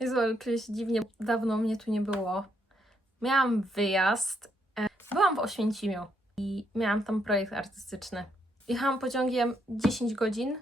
Jezu, ale czuję się dziwnie, dawno mnie tu nie było. Miałam wyjazd, e, byłam w Oświęcimiu i miałam tam projekt artystyczny. Jechałam pociągiem 10 godzin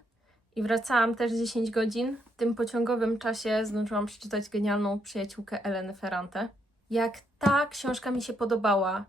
i wracałam też 10 godzin. W tym pociągowym czasie zdążyłam przeczytać genialną przyjaciółkę Eleny Ferrante. Jak ta książka mi się podobała,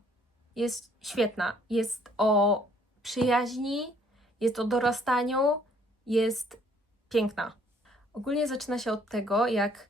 jest świetna. Jest o przyjaźni, jest o dorastaniu, jest piękna. Ogólnie zaczyna się od tego, jak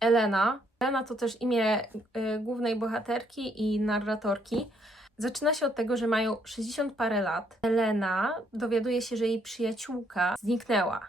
Elena, Elena to też imię y, głównej bohaterki i narratorki, zaczyna się od tego, że mają 60 parę lat. Elena dowiaduje się, że jej przyjaciółka zniknęła.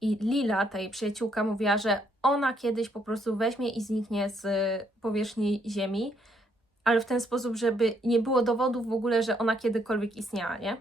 I Lila, ta jej przyjaciółka, mówiła, że ona kiedyś po prostu weźmie i zniknie z powierzchni Ziemi, ale w ten sposób, żeby nie było dowodów w ogóle, że ona kiedykolwiek istniała, nie?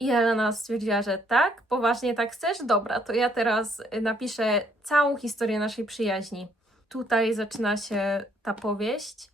I Elena stwierdziła, że tak, poważnie tak chcesz? Dobra, to ja teraz napiszę całą historię naszej przyjaźni. Tutaj zaczyna się ta powieść,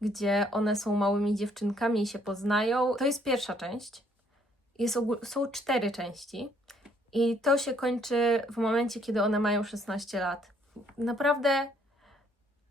gdzie one są małymi dziewczynkami i się poznają. To jest pierwsza część. Jest są cztery części. I to się kończy w momencie, kiedy one mają 16 lat. Naprawdę,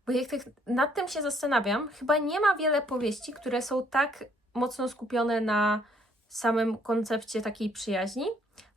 bo jak tak nad tym się zastanawiam, chyba nie ma wiele powieści, które są tak mocno skupione na samym koncepcie takiej przyjaźni,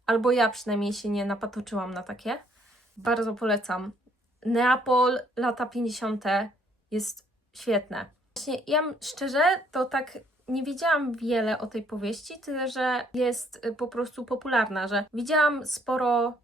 albo ja przynajmniej się nie napatoczyłam na takie. Bardzo polecam. Neapol, lata 50. jest świetne. Właśnie ja szczerze to tak nie wiedziałam wiele o tej powieści, tyle że jest y, po prostu popularna, że widziałam sporo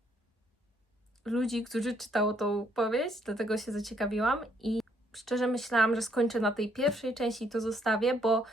ludzi, którzy czytało tą powieść, dlatego się zaciekawiłam i szczerze myślałam, że skończę na tej pierwszej części i to zostawię, bo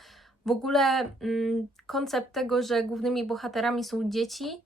w ogóle mm, koncept tego, że głównymi bohaterami są dzieci,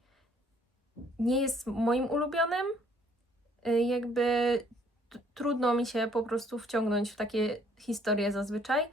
nie jest moim ulubionym. Y, Jakby trudno mi się po prostu wciągnąć w takie historie zazwyczaj.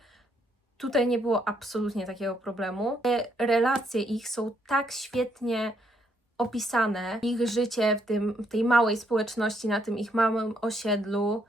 Tutaj nie było absolutnie takiego problemu. Relacje ich są tak świetnie opisane. Ich życie w, tym, w tej małej społeczności, na tym ich małym osiedlu,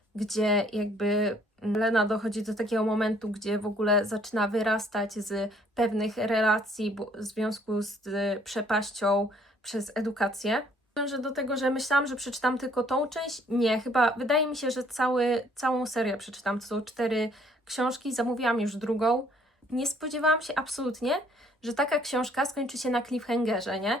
gdzie jakby Lena dochodzi do takiego momentu, gdzie w ogóle zaczyna wyrastać z pewnych relacji w związku z y, przepaścią przez edukację. Że do tego, że myślałam, że przeczytam tylko tą część. Nie, chyba wydaje mi się, że cały, całą serię przeczytam. To są cztery książki, zamówiłam już drugą. Nie spodziewałam się absolutnie, że taka książka skończy się na cliffhangerze, nie?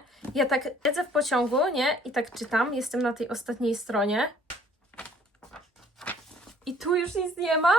Ja tak siedzę w pociągu, nie? I tak czytam, jestem na tej ostatniej stronie. I tu już nic nie ma?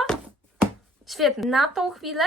Świetnie. Na tą chwilę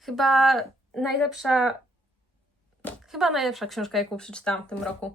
chyba najlepsza, chyba najlepsza książka, jaką przeczytałam w tym roku.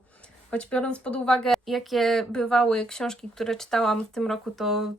Choć biorąc pod uwagę, jakie bywały książki, które czytałam w tym roku, to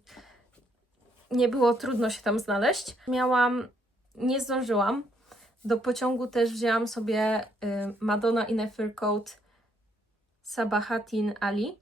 nie było trudno się tam znaleźć. Miałam, nie zdążyłam. Do pociągu też wzięłam sobie y, Madonna in a Fur Coat Sabahatin Ali.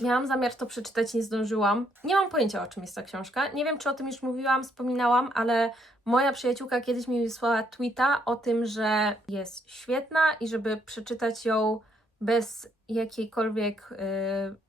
Miałam zamiar to przeczytać, nie zdążyłam. Nie mam pojęcia, o czym jest ta książka. Nie wiem, czy o tym już mówiłam, wspominałam, ale moja przyjaciółka kiedyś mi wysłała tweeta o tym, że jest świetna i żeby przeczytać ją bez jakiejkolwiek y,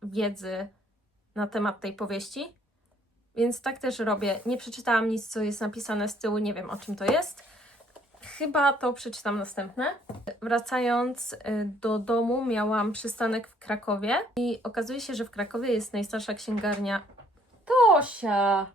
wiedzy na temat tej powieści. Więc tak też robię. Nie przeczytałam nic, co jest napisane z tyłu, nie wiem o czym to jest. Chyba to przeczytam następne. Wracając y, do domu, miałam przystanek w Krakowie i okazuje się, że w Krakowie jest najstarsza księgarnia. Tosia!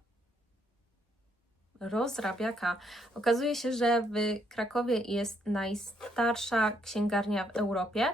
Rozrabiaka. Okazuje się, że w Krakowie jest najstarsza księgarnia w Europie,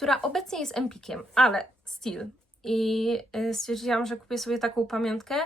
która obecnie jest Empikiem, ale still. I y, stwierdziłam, że kupię sobie taką pamiątkę.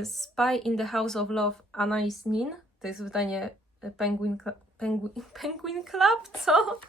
y, Spy in the House of Love Anais Nin. To jest wydanie y, Penguin, Penguin, Penguin Club, co?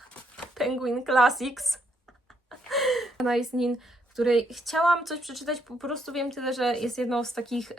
Penguin Classics. Anais Nin, której chciałam coś przeczytać, po prostu wiem tyle, że jest jedną z takich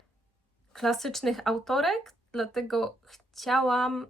klasycznych autorek, dlatego chciałam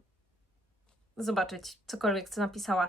zobaczyć cokolwiek, co napisała.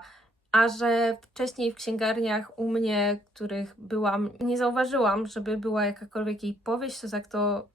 A że wcześniej w księgarniach u mnie, których byłam, nie zauważyłam, żeby była jakakolwiek jej powieść, to tak to,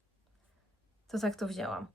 to tak to wzięłam.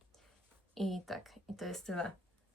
I tak, i to jest tyle.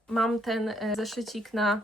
Mam ten e, zeszycik na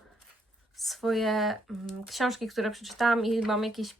swoje mm, książki, które przeczytałam i mam jakieś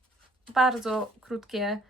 bardzo krótkie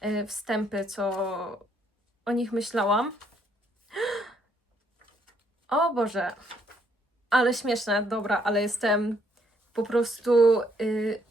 e, wstępy, co o nich myślałam. O Boże, ale śmieszne, dobra, ale jestem po prostu y,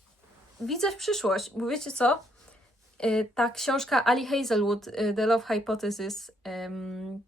widzę przyszłość, bo wiecie co? y, ta książka Ali Hazelwood, y, The Love Hypothesis, ym,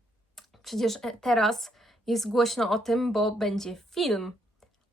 przecież e, teraz jest głośno o tym, bo będzie film.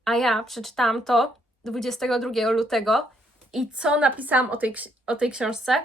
A ja przeczytałam to 22 lutego i co napisałam o tej, o tej książce?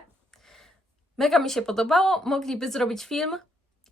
Mega mi się podobało, mogliby zrobić film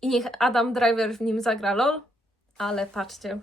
i niech Adam Driver w nim zagra LOL, ale patrzcie.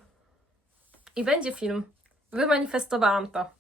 I będzie film. Wymanifestowałam to.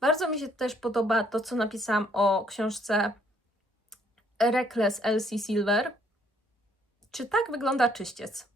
Bardzo mi się też podoba to, co napisałam o książce Reckless Elsie Silver. Czy tak wygląda czyściec?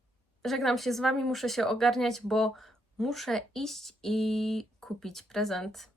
Żegnam się z Wami, muszę się ogarniać, bo muszę iść i kupić prezent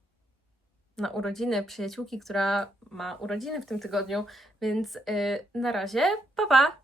na urodziny przyjaciółki, która ma urodziny w tym tygodniu, więc yy, na razie, pa pa!